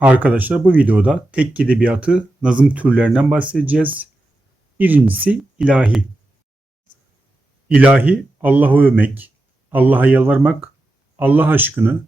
Arkadaşlar bu videoda tek edebiyatı nazım türlerinden bahsedeceğiz. Birincisi ilahi. İlahi Allah'ı övmek, Allah'a yalvarmak, Allah aşkını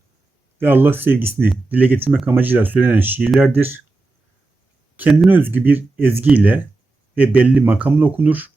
ve Allah sevgisini dile getirmek amacıyla söylenen şiirlerdir. Kendine özgü bir ezgiyle ve belli makamla okunur.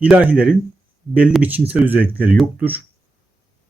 İlahilerin belli biçimsel özellikleri yoktur.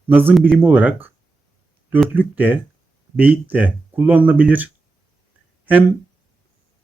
Nazım birimi olarak dörtlük de, beyit de kullanılabilir. Hem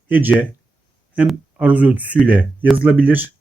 hece hem aruz ölçüsüyle yazılabilir.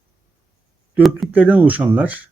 Dörtlüklerden oluşanlar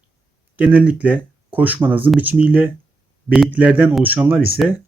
genellikle koşma nazım biçimiyle, beyitlerden oluşanlar ise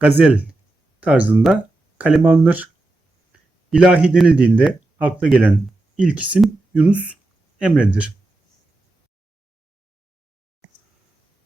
gazel tarzında kaleme alınır. İlahi denildiğinde akla gelen ilk isim Yunus Emre'dir.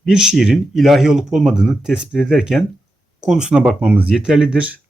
Bir şiirin ilahi olup olmadığını tespit ederken konusuna bakmamız yeterlidir.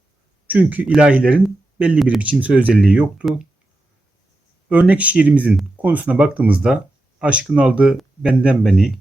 Çünkü ilahilerin belli bir biçimsel özelliği yoktu. Örnek şiirimizin konusuna baktığımızda aşkın aldığı benden beni,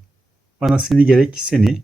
bana seni gerek seni,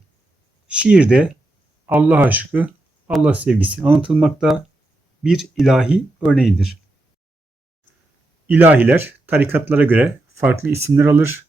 şiirde Allah aşkı, Allah sevgisi anlatılmakta bir ilahi örneğidir. İlahiler tarikatlara göre farklı isimler alır.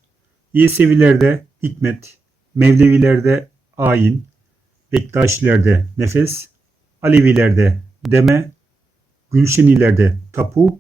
Yesevilerde hikmet, Mevlevilerde ayin, Bektaşilerde nefes, Alevilerde deme, Gülşenilerde tapu,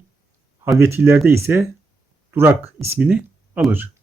Halvetilerde ise durak ismini alır.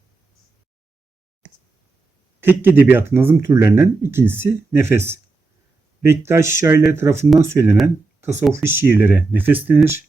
Tek edebiyatı nazım türlerinden ikincisi nefes. Bektaş şairleri tarafından söylenen tasavvufi şiirlere nefes denir.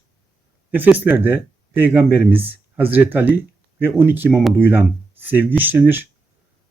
Nefeslerde Peygamberimiz Hazreti Ali ve 12 imama duyulan sevgi işlenir.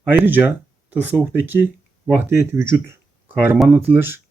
Ayrıca tasavvuftaki vahdet vücut kavramı anlatılır.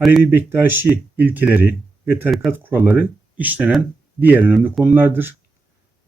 Alevi Bektaşi ilkeleri ve tarikat kuralları işlenen diğer önemli konulardır.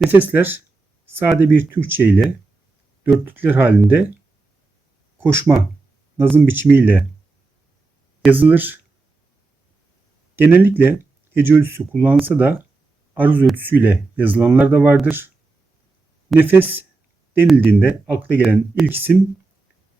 Nefesler sade bir Türkçe ile dörtlükler halinde koşma, nazım biçimiyle yazılır. Genellikle hece ölçüsü kullanılsa da aruz ölçüsüyle yazılanlar da vardır. Nefes denildiğinde akla gelen ilk isim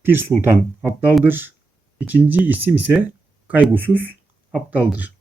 Pir Sultan Abdal'dır. İkinci isim ise kaygusuz Abdal'dır.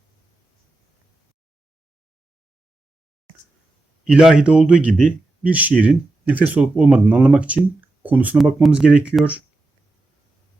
İlahide olduğu gibi bir şiirin nefes olup olmadığını anlamak için konusuna bakmamız gerekiyor.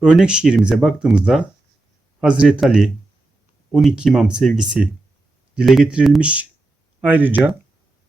Örnek şiirimize baktığımızda Hazreti Ali 12 imam sevgisi dile getirilmiş. Ayrıca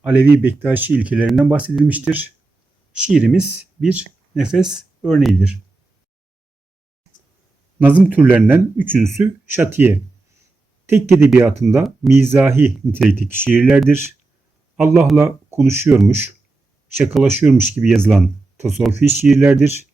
Alevi Bektaşi ilkelerinden bahsedilmiştir. Şiirimiz bir nefes örneğidir. Nazım türlerinden üçüncüsü şatiye. Tek edebiyatında mizahi nitelikteki şiirlerdir. Allah'la konuşuyormuş, şakalaşıyormuş gibi yazılan tasavvufi şiirlerdir.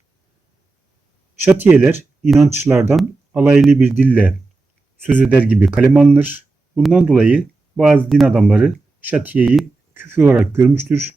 Şatiyeler inançlardan alaylı bir dille söz eder gibi kalem alınır. Bundan dolayı bazı din adamları şatiyeyi küfür olarak görmüştür.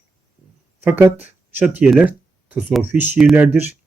Fakat şatiyeler tasavvufi şiirlerdir.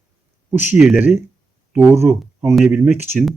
Bu şiirleri doğru anlayabilmek için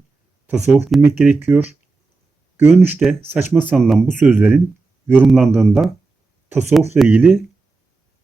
tasavvuf bilmek gerekiyor. Görünüşte saçma sanılan bu sözlerin yorumlandığında tasavvufla ilgili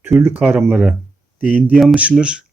türlü kavramlara değindiği anlaşılır.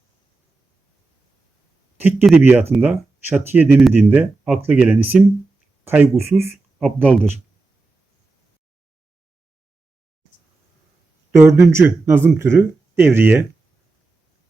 Tek edebiyatında şatiye denildiğinde akla gelen isim kaygusuz abdaldır. Dördüncü nazım türü devriye.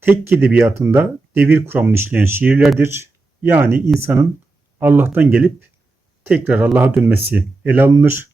Tek edebiyatında devir kuramını işleyen şiirlerdir. Yani insanın Allah'tan gelip tekrar Allah'a dönmesi ele alınır.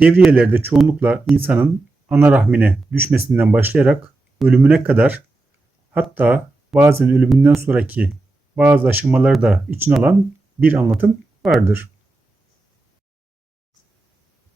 Devriyelerde çoğunlukla insanın ana rahmine düşmesinden başlayarak ölümüne kadar hatta bazen ölümünden sonraki bazı aşamaları da için alan bir anlatım vardır.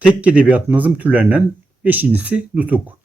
Tek edebiyat nazım türlerinden beşincisi nutuk.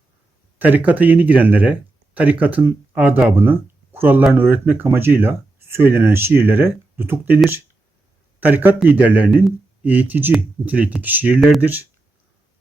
Tarikata yeni girenlere tarikatın adabını, kurallarını öğretmek amacıyla söylenen şiirlere nutuk denir. Tarikat liderlerinin eğitici nitelikteki şiirlerdir.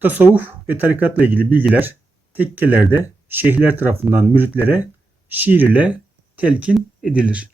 Tasavvuf ve tarikatla ilgili bilgiler tekkelerde şeyhler tarafından müritlere şiir ile telkin edilir.